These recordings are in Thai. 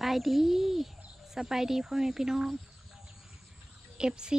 บายดีสบายดีพ่อแม่พี่น้อง FC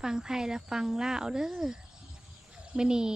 ฟังไทยและฟังลาวเด้อมื่อนี้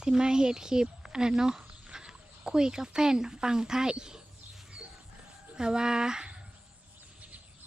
สิมาเฮ็ดคลิปอันนั้นเนาะคุยกับแฟนฟังไทยแบบว่า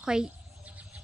คอย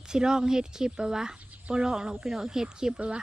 สิลองเฮ็ดคลิปแบบว่าบ่ลองหรอกพี่น้องเฮ็ดคลิปแบบว่า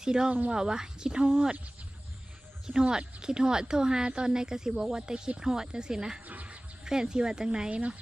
สิลองว่าว่าคิดฮอดคิดฮอดคิดฮอดโทรหาตอนไหนก็สิบอกว่าแต่คิดฮอดจังสินะ นสิว่าจังไหนเนาะ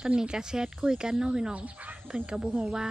ตอนนี้ก็แชทคุยกันเนาะพี่น้องเพิ่นก็บ่ฮู้ว่า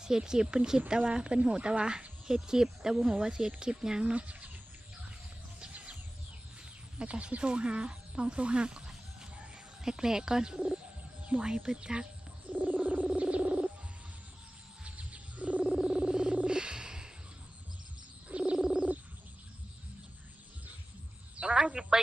เสียดคลิปเพิ่นคิดแต่ว่าเพิ่นฮู้แต่ว่าเฮ็ดคลิป แต่บ่ฮู้ว่าเสียดคลิปยังเนาะแล้วก็สิโทรหาต้องโทรหาก่อนแรกๆก่อนบ่ให้เพิ่นจัก กำลังสิไป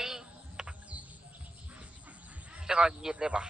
จะคอยยิดเลยป่ะ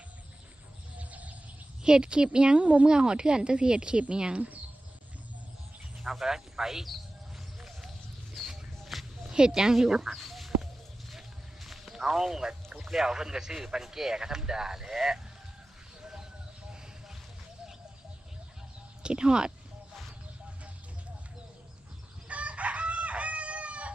เฮ็ดคลิปหยังบ่เมื่อหอเถื่อนจังสิเฮ็ดคลิปหยังเอากำลังสิไปเฮ็ดหยังอยู่ เอาแบบทุกแล้วเพิ่นก็ซื้อปันแก่ก็ธรรมดาแหละคิดฮอด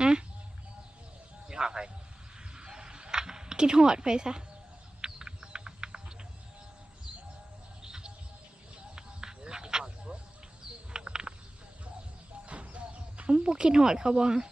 อะ นี่ หาใครคิดฮอดไปซะเออคิดหอดตัวอ้ำบ่คิดฮอดเขาบ่ฮะ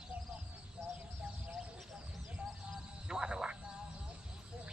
นี่หอดอะไรวะ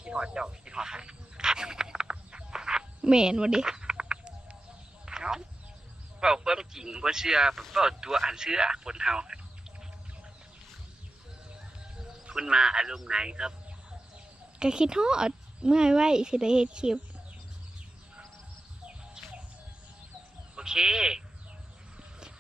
คิดหอดเจ้าคิดหอดใครแม่นบ่เดิเอาเปล่าความจริงบ่เชื่อเปล่าตัวอันเชื่อคนเฮา มาอารมณ์ไหนครับก็คิดฮอดเมื่อยไว้สิได้เฮ็ดคลิปโอเค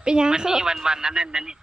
เป็นหยังวันเขานี้วันวันๆนั้นนั่นนั่นนี่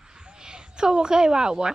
เขาบ่เคยเว้าบ่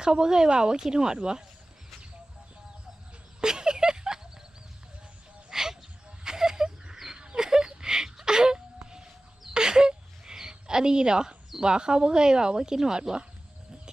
เขาบ่เคยเว้าว่าคิดฮอดบ่อันนี้เหรอบ่เขาบ่เคยเว้าว่าคิดฮอดบ่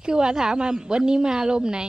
คือว่าถามมาวันนี้มาลมณ์ไหน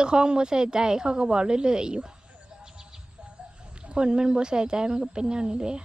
เขาแต่ของบ่ใส่ใจเขาก็บอกเรื่อยๆอยู่ คนมันบ่ใส่ใจมันก็เป็นแนวนี้ด้วย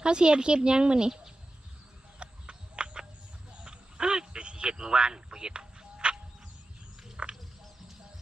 เขาเสียดคลิปยังมื้อนี่เอ้ยไปสิเฮ็ดเมื่อวานบ่เฮ็ด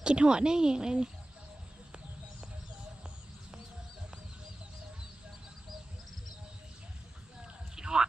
คิดหอดได้เองเลยนี่คิดหอด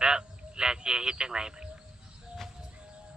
แล้วแล้วสิเฮ็ดจังไดบัด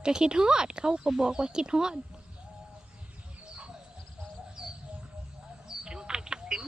ก็คิดฮอด เขาก็บอกว่าคิดฮอดฉันก็คิดถึง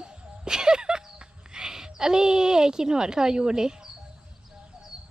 อะไรคิดฮอดเขาอยู่เลย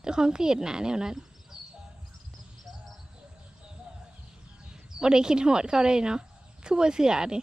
แต่ของเครียดหนาแนวนั้นบ่ได้คิดฮอดเขาเลยเนาะคือบ่เสือนี่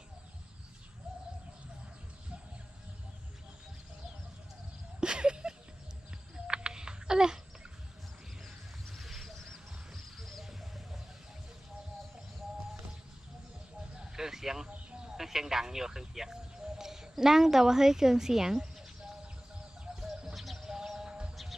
เครื่องเสียงเครื่องเสียงดังอยู่เครื่องเสียงดังแต่ว่าเฮ้ยเครื่องเสียง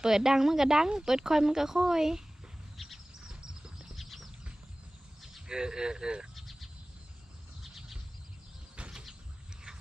เปิดดังมันก็ดัง เปิดคอยมันก็ค่อย เออเออเออ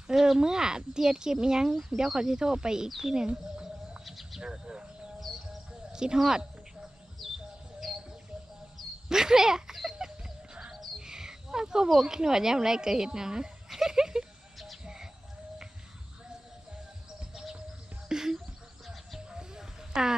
เออเมื่อเทียดคลิปอิหยัง เดี๋ยวขอที่โทรไปอีกที่หนึ่งเออเออคิดฮอด เลยอะเขาบอกคิดยามไรก็เห็นนะอ่า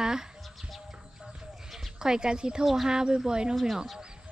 ข่อยกะสิโทรห้าบ่อยๆเนาะพี่น้อง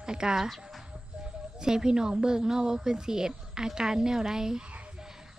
แล้วก็ใช้พี่น้องเบิ่งเนาะว่าเพิ่นสิเอ็ดอาการแนวใด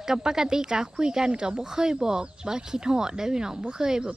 กับปกติกะคุยกันก็บ่เคยบอกว่าคิดฮอดได้พี่น้องบ่เคยแบบ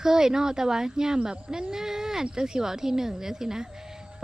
เคยเนาะแต่ว่าย่ามแบบนานๆจังสิเว้าที่หนึ่งจังสินะ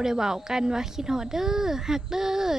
บ่ได้เว้ากันว่าคิดฮอดเด้อฮักเด้อ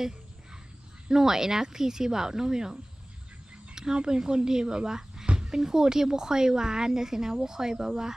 หน่อยนักที่สิเว้าเนาะพี่น้องเฮาเป็นคนที่แบบว่า เป็นครูที่บ่ค่อยหวานจังสินะบ่ค่อยแบบว่า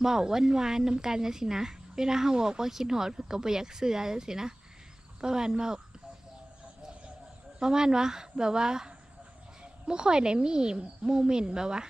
เว้าหวานๆนำกันจังสินะเวลาเฮาบอกว่าคิดฮอดเพิ่นก็บ่อยากเชื่อจังสินะประมาณว่าประมาณว่าแบบว่าบ่ค่อยได้มีโมเมนต์แบบว่า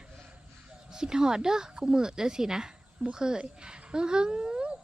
คิดฮอดเด้อกูมือจังซี่นะบ่เคยเบิ่ง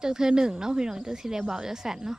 จังเธอหนึ่งเนาะพี่น้องจังสิได้เบาจังสั่นเนาะ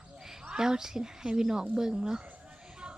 แล้วสิให้พี่น้องเบิ่งเนาะ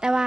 แต่ว่า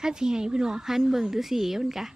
คันสิให้พี่น้องหันเบิ่งจังซี่มันก็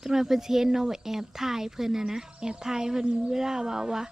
จังได๋เพิ่นเห็นเนาะว่าแอบถ่ายเพิ่นนะนะแอบถ่ายเพิ่นเวลาว้าว่า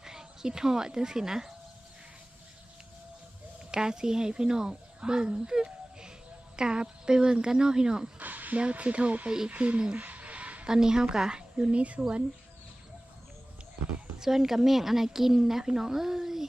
คิดฮอดจังซี่นะกาสิให้พี่น้องเบิ่งกาไปเบิ่งกันเนาะพี่น้องแล้วสิโทรไปอีกทีหนึ่งตอนนี้เฮากะอยู่ในสวนส่วนกับแม่งอันน่ะกินนะพี่น้องเอ้ย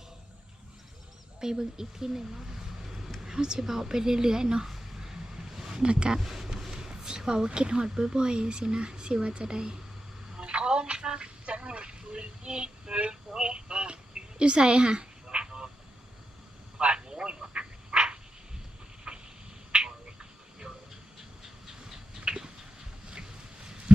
ไปเบิ่งอีกที่หนึ่งเนาะเขาสิเบาไปเรื่อยๆเนาะแล้วก็สิเว่าว่ากินหอดบ่อยๆสินะสิว่าจะได้ของรักจังอยู่ใส่ค่ะบ้านนู้น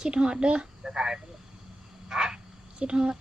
คิดหอดเด้อจะถ่ายฮะคิดหอด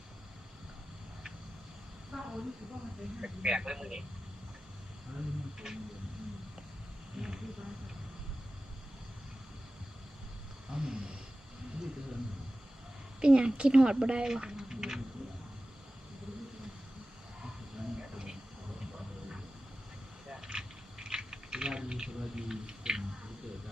แปลกๆเลยมึงนี่เป็นอย่างคิดหอดบ่ได้วะ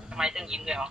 ทำไมต้องยิ้มด้วยเหรอ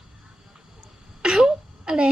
เอ้าอะไร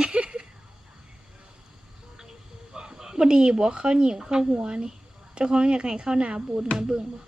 บ่ดีบ่เข้าหยิมเข้าหัวนี่เจ้าของอยากให้เข้าหนาบูดนะบิ่งบ่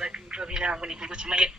วัสดีเพื่อนพี่น้องวันนี้ผมก็จะมาเฮ็ด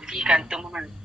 วิธีการต้มมัน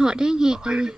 โอ้คิดหอดได้แหงเลย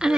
อะไร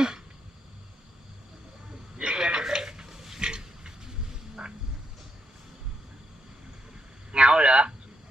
เหงาเหรอ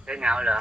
เออเหงาเหรอ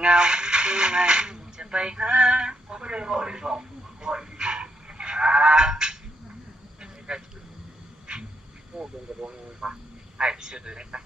เหงาคือไงจะไปหาผมไม่ได้บอกเลยสองคนอ่าผู้เป็นกระบวนการ ไอ้ชื่ออะไรนะ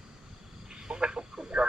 ผมไปทุกทุกคน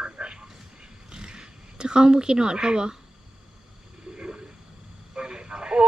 เจ้าของบ่คิดหอดเขาบ่โอ้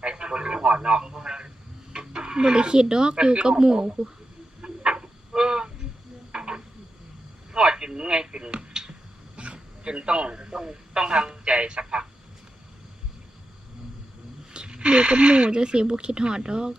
ไอ้ที่คนที่หอดนอกบ่ได้คิดดอกอยู่กับหมู่พู้เออหอดจนไงจนจนต้องต้องต้องทำใจสักพักอยู่กับหมู่จะสิบ่คิดหอดดอก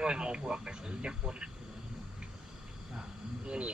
ด้วยหมูบวกกับสีจะคนเมื่อนี่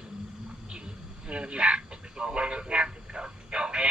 กินเมื่อหนักบอกว่างานถึงเขาเจ้าแม่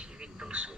ชีวิตต้องสู้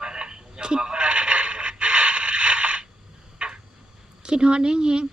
มาแล้วอย่ามาว่าคิดฮอดแห้งแฮง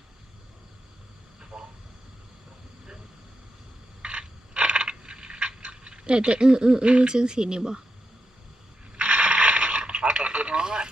แต่แต่อืออืออือจังสินี่บ่เอาแต่คือน้องอะ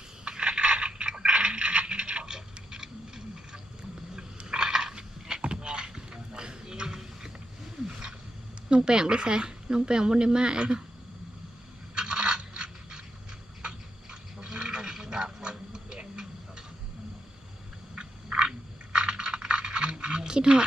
น้องแป้งไปใส่น้องแป้งบ่ได้มาเลยเนาะคิดฮอด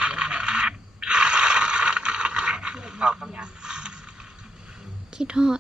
คิดฮอด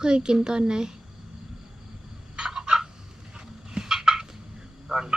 เคยกินตอนไหน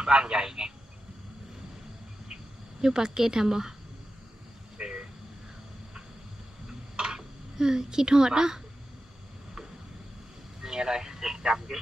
บ้านใหญ่ไง อยู่ปากเกร็ดทำบ่เออเออคิดฮอดเนาะมีอะไรจดจำเยอะ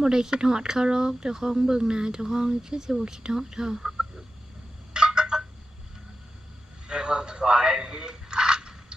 บ่ได้คิดฮอดเขาหรอกเจ้าของเบิ่งหน้าเจ้าของคือสิบ่คิดฮอดเขา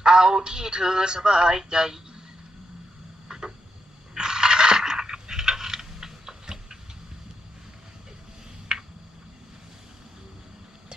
เอาที่เธอสบายใจ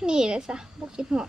ท่านี้เลยจ้ะบกคิดหอด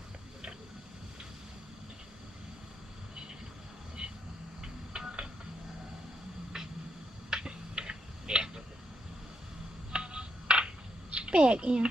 แปลกเอง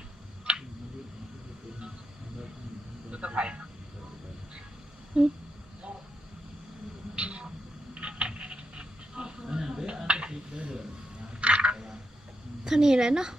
ท่านี้แล้วเนาะ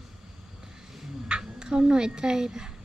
เขาหน่อยใจละ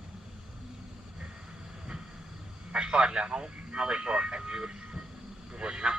กก่อนแล้วเขาเขาไปกอดกันอยู่อยู่บนเนาะ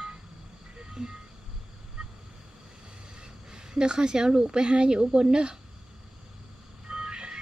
เดี๋ยวเขาจะเอาลูกไปหาอยู่อุบลเด้อ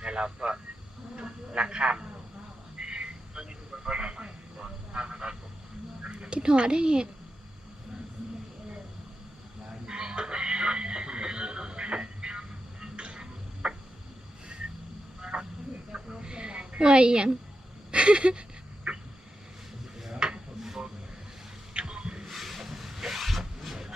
แล้วเราก็รักข้ามคิดหอดได้ไงว่าอหยัง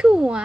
คือหัว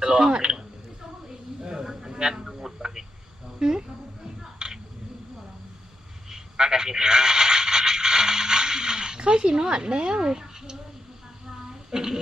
ตลอ ห ด อด งั้นพูดไปดิ หืม มากันที่ไหน เข้าสินอดแล้ว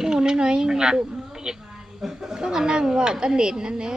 หมูน้อยๆยังมีดุม ก็มานั่งว่ากันเล่นนั่นแหละ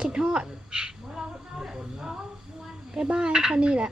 คิดทอดบ๊ายบายเท่านี้แหละ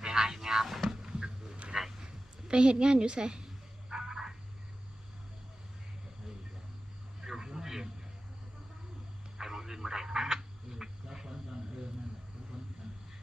ไปหางงามไไหนไปเหตุงานอยู่ใส่อยู่กรุงเทพไปมองอื่นเมื่อไหร่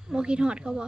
โมคิดทอดเขาบ่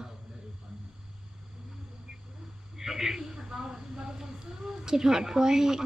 คิดทอดพัวแห้ง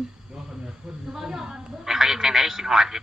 ไอ้เขาจะจังได้คิดหอดเฮ็ด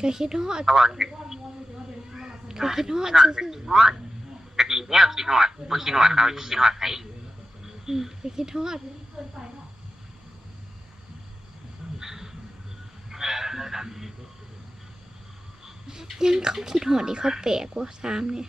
ก็คิดทอดเขาบอกก็คิดทอดคิดหอดซื่อคิดหอดก็ดีแล้วคิดหอดบ่คิดหอดเขาคิดหอดใครๆอืมก็คิดทอด ยังเขาคิดหอดอีกเขาแปลกว่าสามเนี่ย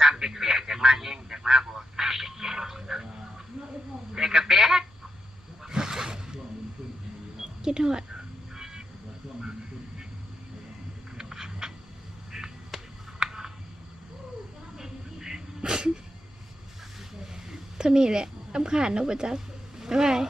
จ้างเป็นแขกจากมาแห้งจากมาบ่แต่กระแปกคิดหอดเท่านี้แหละอำขาดนอะประจักษ์บ๊ายบาย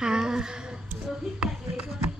ค่ะ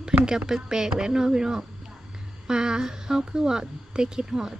เพิ่นกับแปลกๆแล้วเนาะพี่น้องมาเฮาคือว่าต่คิดหอด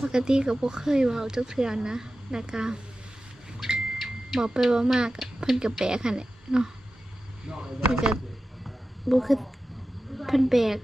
ปกติก็บ่เคยเว้าจักเทื่อนะแล้วก็บอกไปว่ามากเพิ่นก็แปลกหั่นแหละเนาะเพิ่นก็บ่คือเพิ่นแปลก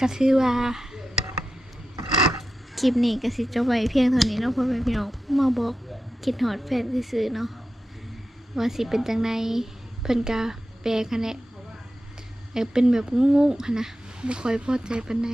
ก็คือว่า ลิปนี้ก็สิจบไว้เพียงเท่านี้เนาะพ่อแม่พี่น้องมาบอกคิดฮอดแฟนซื่อเนาะว่าสิเป็นจังไดเพิ่นก็แปลกันแหละเออเป็นแบบงงๆนะบ่ค่อยพอใจปานใด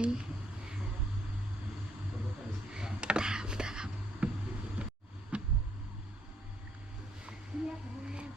ถามถาม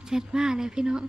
แชทมาแล้วพี่น้อง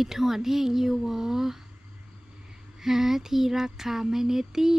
คิดหอดแห้งอยู่วอหาทีราคาไมเนตี้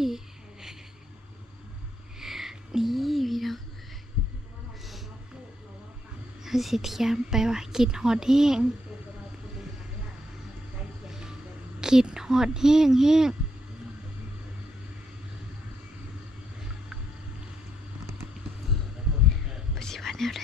นี่พี่น้องเราสิเทียมไปว่าคิดหอดแห้งคิดหอดแห้งแห้งปัจจุบันแนวใด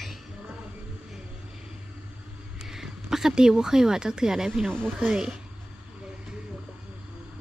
ปก ติบ่เคยว่าจักเถื่ออะไรพี่น้องบ่เคย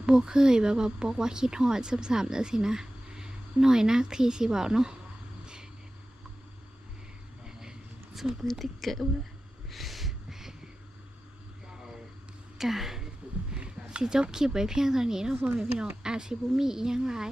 บ่เคยแบบว่าบอกว่าคิดฮอดซ้ำๆจังซี่นะหน่อยนักทีสิเว้าเนาะส่งมือติ๊กเกอร์มากะสิจบคลิปไว้เพียงเท่านี้นะพ่อแม่พี่น้องอาจสิบ่มีอีหยังหลาย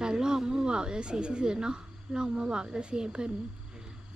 การลองมาเว้าจังซี่ซื่อๆเนาะลองมาเว้าจังซี่ให้เพิ่น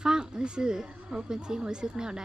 ฟังซื่อว่าเพิ่นสิรู้สึกแนวใด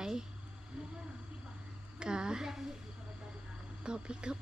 กะตอพี่กับ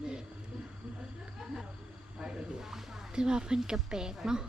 ถือว่าเพิ่นก็แปลกเนาะ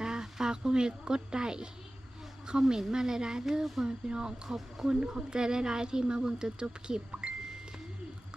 กะฝากพ่อแม่กดไลค์คอมเมนต์มาหลายๆเด้อพ่อแม่พี่น้องขอบคุณขอบใจหลายๆที่มาเบิ่งจนจบคลิป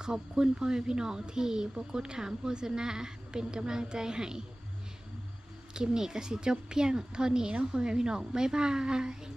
ขอบคุณพ่อแม่พี่น้องที่บกดขามโฆษณาเป็นกำลังใจให้คลิปนี้ก็สิจบเพียงเท่านี้เนาะพ่อแม่พี่น้องบ๊ายบาย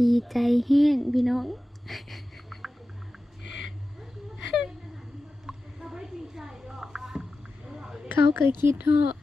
ดีใจแห้งพี่น้อง เขาเคยคิดทอด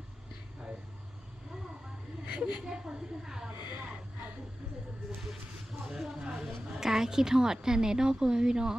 กาคิดฮอดนั่นแหละเนาะพ่อแม่พี่น้อง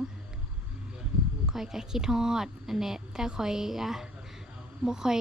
คอยกะคิดฮอดนั่นแหละแต่คอยกะบ่คอย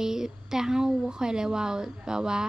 แต่เฮาบ่คอยเลยว้าแบบว่า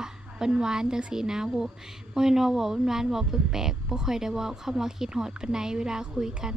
หวานๆจังสีนะบ่บ่แม่นว่าเว้าหวานๆเว้าแปลกๆบ่ค่อยได้บอกเข้ามาคิดหอดปานในเวลาคุยกัน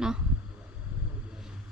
เนาะ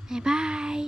บายบาย